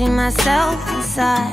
myself inside.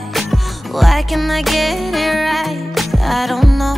Why can't I get it right? I don't know.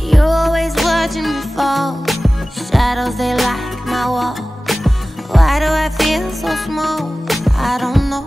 You're always watching me fall. Shadows, they like my wall. Why do I feel so small? I don't know.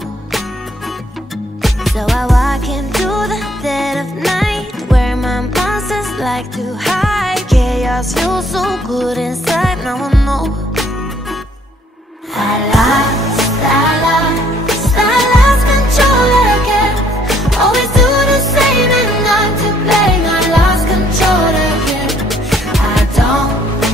So I walk into the dead of night where my monsters like to hide. Chaos feels so good inside. Now I know.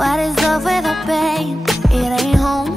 What is love without pain? It ain't home.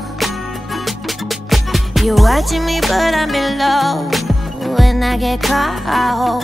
You're watching me, but I'm below. When I get caught, I hope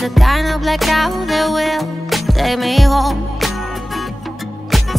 the kind of blackout that will take me home.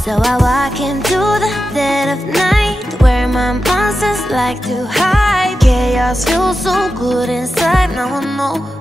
So I walk into the dead of night where my monsters like to hide. Chaos feels so good inside. Now I know.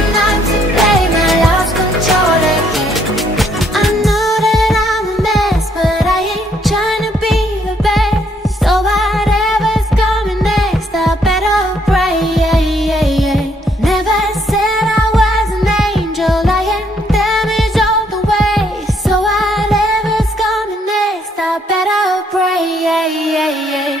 yeah, yeah.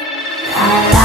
I like